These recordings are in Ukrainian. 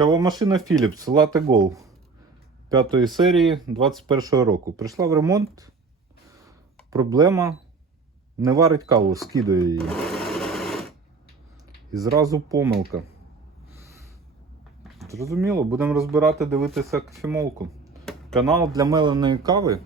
Кавомашина Philips Latte Go 5 серії 21 року. Прийшла в ремонт. Проблема не варить каву, скидає її. І зразу помилка. Зрозуміло, будемо розбирати, дивитися кофемолку. Канал для меленої кави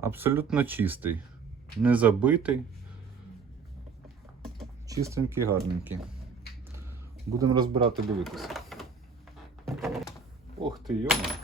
абсолютно чистий, не забитий. Чистенький, гарненький. Будемо розбирати, дивитися. Ох ти, йома.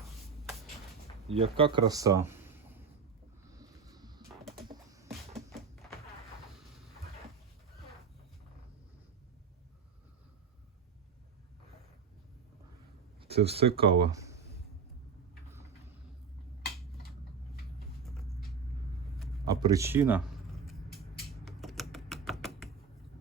Яка краса. Це все кава. А причина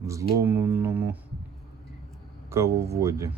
в зломаному кавоводі.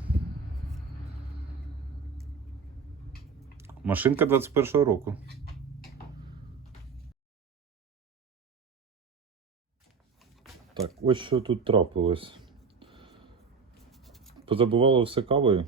Машинка 21-го року. Так, ось що тут трапилось. Позабувало все кавою,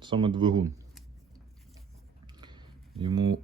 саме двигун. Йому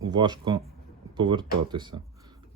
важко повертатися.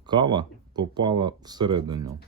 Кава попала всередину,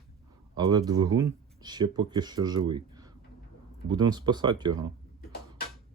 але двигун ще поки що живий. Будемо спасати його.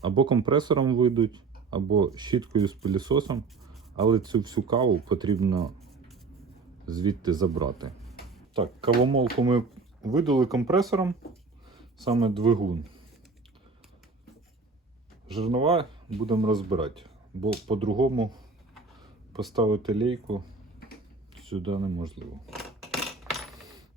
Або компресором вийдуть, або щіткою з пилісосом, але цю всю каву потрібно звідти забрати. Так, кавомолку ми видали компресором, саме двигун. Жернова будемо розбирати, бо по-другому поставити лейку сюди неможливо.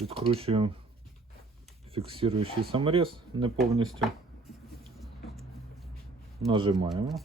Відкручуємо фіксуючий саморез не повністю. Нажимаємо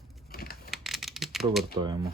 і провертаємо.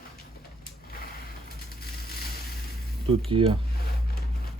Тут є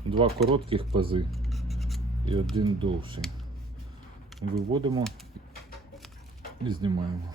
два коротких пази і один довший. Виводимо і знімаємо.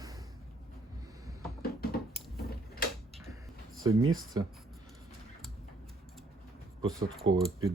Це місце посадкове під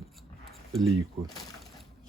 лійку.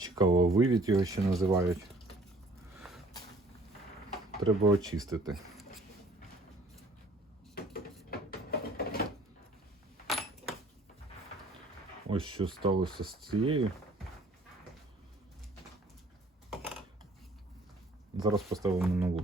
Чи кавовивід його ще називають. Треба очистити. Ось що сталося з цією. Зараз поставимо нову.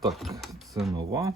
Так, це нова.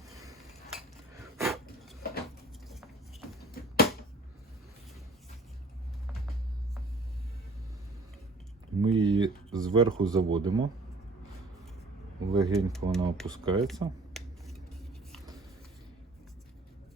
Зверху заводимо. Легенько вона опускається.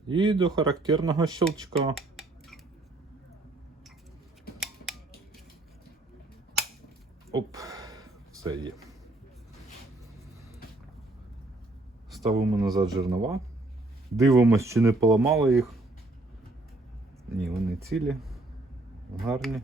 І до характерного щелчка. Оп, все є. Ставимо назад жернова. Дивимось, чи не поламало їх. Ні, вони цілі, гарні.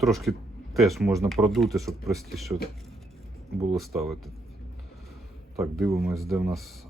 Трошки теж можна продути, щоб простіше було ставити. Так, дивимось, де в нас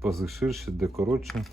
пази ширші, де коротше.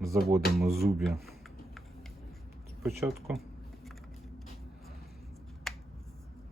Заводимо зуб'я спочатку.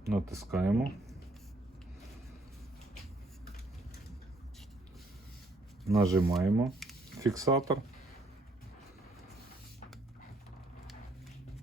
Натискаємо. Нажимаємо фіксатор.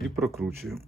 І прокручуємо.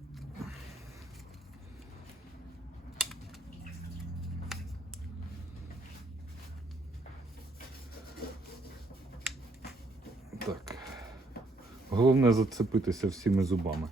Так. Головне зацепитися всіми зубами.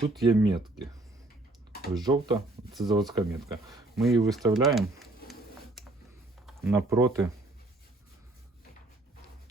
Тут є метки. Ось жовта, це заводська метка. Ми її виставляємо напроти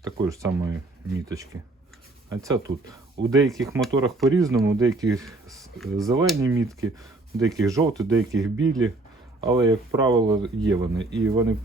такої ж самої міточки. А ця тут. У деяких моторах по-різному, у деяких зелені мітки, у деяких жовті, деяких білі. Але, як правило, є вони. І вони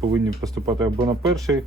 повинні поступати або на перший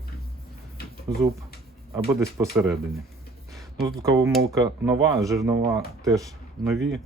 зуб, або десь посередині. Ну, тут кавомолка нова, жирнова теж нові.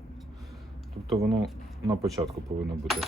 Тобто воно на початку повинно бути.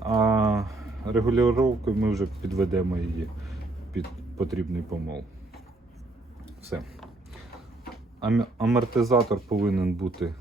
А регулювання ми вже підведемо її під потрібний помол. Все. Ам- Амортизатор повинен бути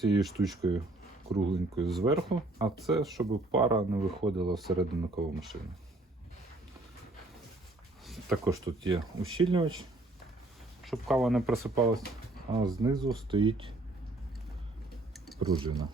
цією штучкою кругленькою зверху, а це, щоб пара не виходила всередину кавомашини. Також тут є ущільнювач, щоб кава не просипалась, а знизу стоїть пружина.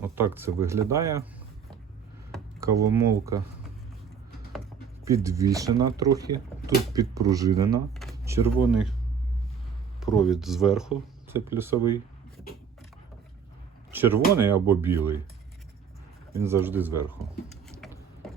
Отак це виглядає. Кавомолка підвішена трохи, тут підпружинена. Червоний провід зверху, це плюсовий. Червоний або білий. Він завжди зверху.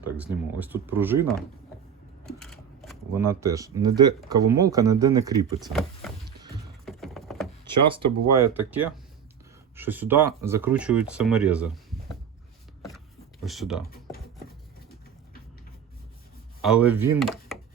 Так, зніму. Ось тут пружина. Вона теж. Ніде, кавомолка ніде не кріпиться. Часто буває таке, що сюди закручують саморези. Ось сюди. Але він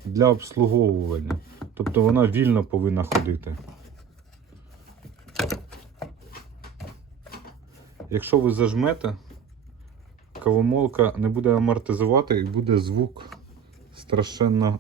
для обслуговування. Тобто вона вільно повинна ходити. Якщо ви зажмете, кавомолка не буде амортизувати і буде звук страшенно.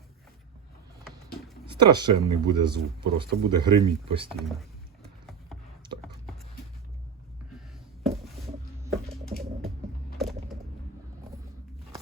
Страшенний буде звук, просто буде гриміть постійно. Так.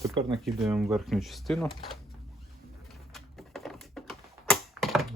Тепер накидаємо верхню частину.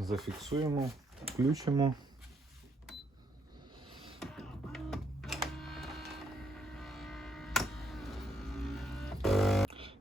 Зафіксуємо, включимо.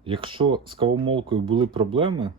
Якщо з кавомолкою були проблеми,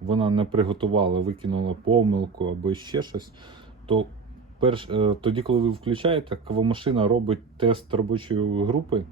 вона не приготувала, викинула помилку або ще щось, то перш, е, тоді, коли ви включаєте, кавомашина робить тест робочої групи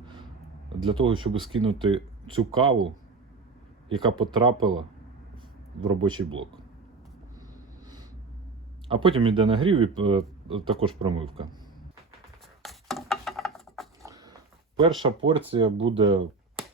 для того, щоб скинути цю каву, яка потрапила в робочий блок. А потім йде нагрів і е, також промивка. Перша порція буде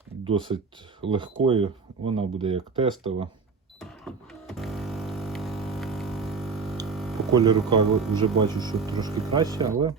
досить легкою, вона буде як тестова. По кольору кави вже бачу, що трошки краще, але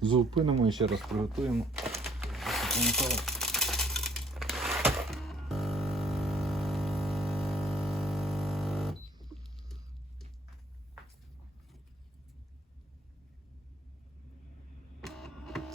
зупинимо і ще раз приготуємо.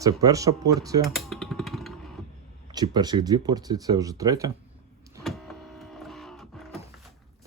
Це перша порція. Чи перших дві порції, це вже третя.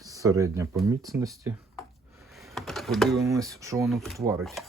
Середня по міцності. Подивимось, що воно тут варить.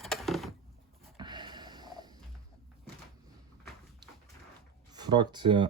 Фракція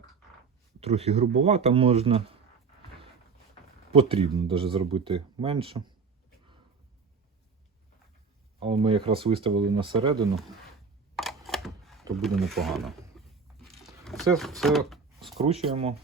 трохи грубовата можна. Потрібно навіть зробити менше. Але ми якраз виставили на середину, то буде непогано. Все, все скручуємо,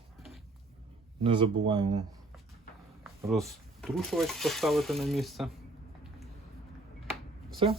не забуваємо розтрушувач поставити на місце. Все.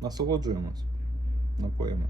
Насолоджуємось напоями.